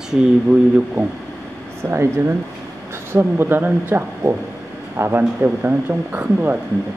GV60 사이즈는 투싼보다는 작고 아반떼보다는 좀 큰 것 같은데.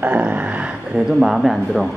아 그래도 마음에 안 들어.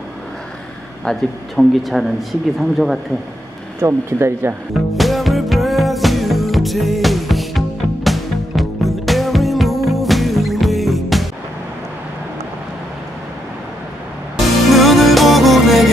아직 전기차는 시기상조 같아. 좀 기다리자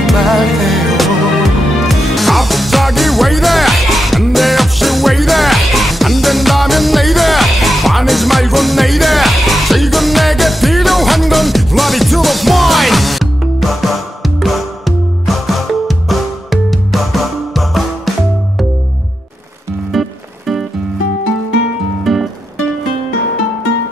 보고 내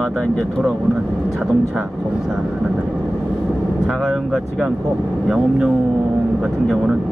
매년마다 이제 돌아오는 자동차 검사하는 날입니다. 자가용 같지가 않고 영업용 같은 경우는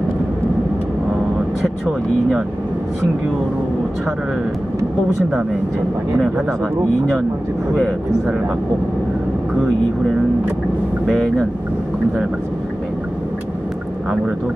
어, 최초 2년 신규로 차를 뽑으신 다음에 이제 운행하다가 2년 후에 검사를 받고 그 이후에는 매년 검사를 받습니다. 매년. 아무래도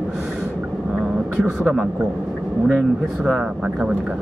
어, 키로수가 많고 운행 횟수가 많다 보니까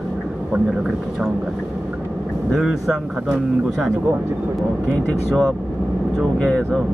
법률을 그렇게 정한 것 같아요. 늘상 가던 곳이 아니고 어, 개인 택시 조합 쪽에서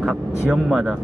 각 지역마다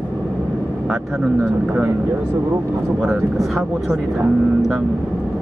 맡아놓는 그런 뭐라 그럴까? 사고 처리 담당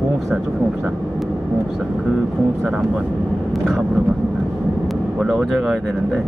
공업사죠 공업사. 공업사. 그 공업사를 한번 가보러 갑니다. 원래 어제 가야 되는데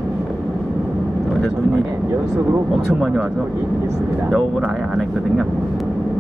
어제 눈이 엄청 많이 와서. 영업을 아예 안 했거든요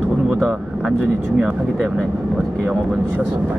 돈보다 안전이 중요하기 때문에 어저께 영업은 쉬었습니다?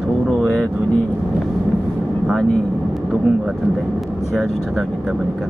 도로에 눈이 많이 녹은 것 같은데 지하 주차장이 있다 보니까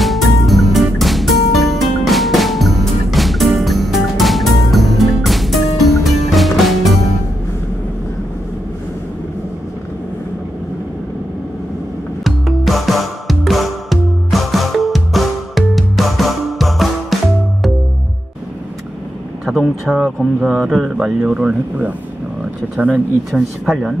자동차 검사를 완료를 했고요. 어, 제 차는 2018년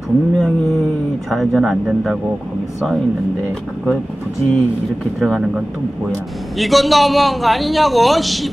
분명히 좌회전 안 된다고 거기 써 있는데 그걸 굳이 이렇게 들어가는 건 또 뭐야? 이건 너무한 거 아니냐고 씨.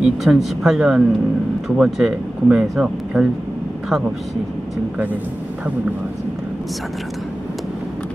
2018년 두 번째 구매해서 별 탈 없이 지금까지 타고 있는 것 같습니다. 싸늘하다.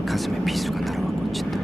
가슴에 비수가 날아와 꽂힌다.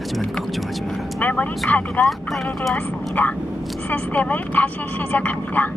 하지만 걱정하지 마라. 메모리 카드가 분리되었습니다. 시스템을 다시 시작합니다.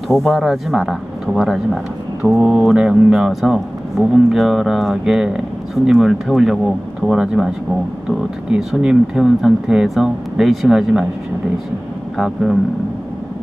도발하지 마라. 도발하지 마라. 돈에 얽매여서 무분별하게 손님을 태우려고 도발하지 마시고 또 특히 손님 태운 상태에서 레이싱하지 마십시오. 레이싱. 가끔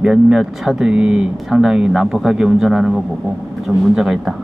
몇몇 차들이 상당히 난폭하게 운전하는 거 보고 좀 문제가 있다.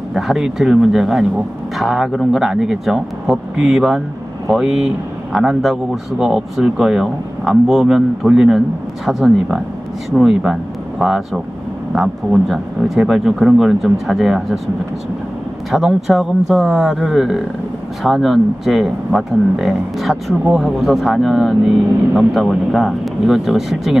하루 이틀 문제가 아니고 다 그런 건 아니겠죠. 법규 위반 거의 안 한다고 볼 수가 없을 거예요. 안 보면 돌리는 차선 위반, 신호 위반, 과속, 난폭 운전. 제발 좀 그런 거는 좀 자제하셨으면 좋겠습니다. 자동차 검사를 4년째 맡았는데 차 출고하고서 4년이 넘다 보니까 이것저것 실증이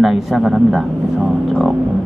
나기 시작을 합니다. 그래서 조금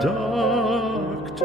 conduct.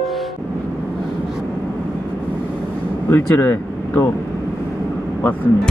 을지로에 또 왔습니다.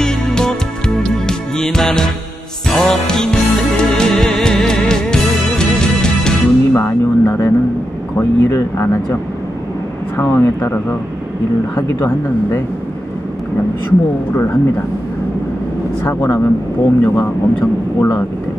핀 목동이 나는 서 있네 눈이 많이 온 날에는 거의 일을 안 하죠. 상황에 따라서 일을 하기도 하는데 그냥 휴무를 합니다. 사고 나면 보험료가 엄청 올라가기 때문에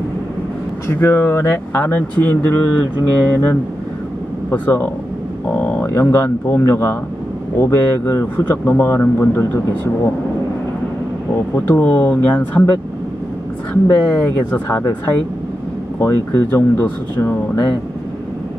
주변에 아는 지인들 중에는 벌써 어, 연간 보험료가 500을 훌쩍 넘어가는 분들도 계시고 어, 보통이 한 300, 300에서 400 사이? 거의 그 정도 수준의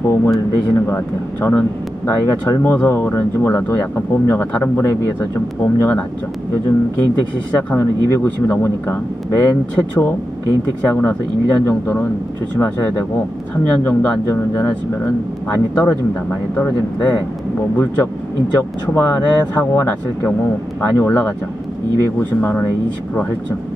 보험을 내시는 것 같아요. 저는 나이가 젊어서 그런지 몰라도 약간 보험료가 다른 분에 비해서 좀 보험료가 낮죠. 요즘 개인 택시 시작하면 250이 넘으니까 맨 최초 개인 택시 하고 나서 1년 정도는 조심하셔야 되고 3년 정도 안전운전 하시면은 많이 떨어집니다. 많이 떨어지는데 뭐 물적, 인적 초반에 사고가 났을 경우 많이 올라가죠. 250만 원에 20% 할증.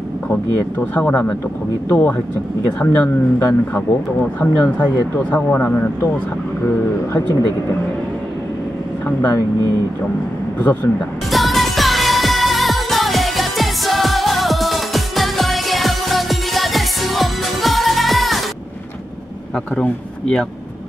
거기에 또 사고 나면 또 거기 또 할증. 이게 3년간 가고 또 3년 사이에 또 사고가 나면 또그 할증이 되기 때문에 상당히 좀 무섭습니다. 마카롱 예약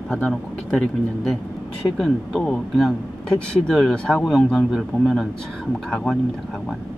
받아놓고 기다리고 있는데 최근 또 그냥 택시들 사고 영상들 보면은 참 가관입니다 가관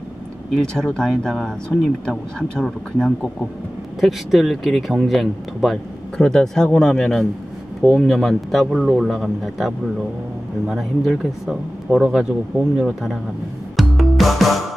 1차로 다니다가 손님 있다고 3차로로 그냥 꽂고 택시들끼리 경쟁 도발. 그러다 사고 나면은 보험료만 더블로 올라갑니다 더블로. 얼마나 힘들겠어. 벌어가지고 보험료로 다 나가면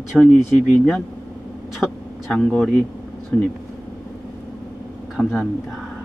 (2022년) 첫 장거리 손님. 감사합니다.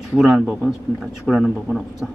죽으라는 법은 없습니다. 죽으라는 법은 없어.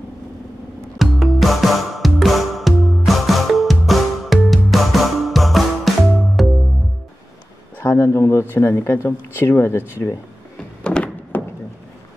4년 정도 지나니까 좀 지루하죠 지루해.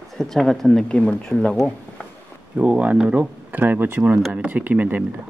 세차 같은 느낌을 주려고 요 안으로 드라이버 집어넣은 다음에 제끼면 됩니다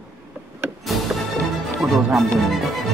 어두워서 안보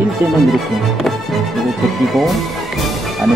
낄 때는 이렇게 이렇게 끼고 안에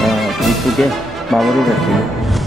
어, 이쁘게 마무리됐습니다.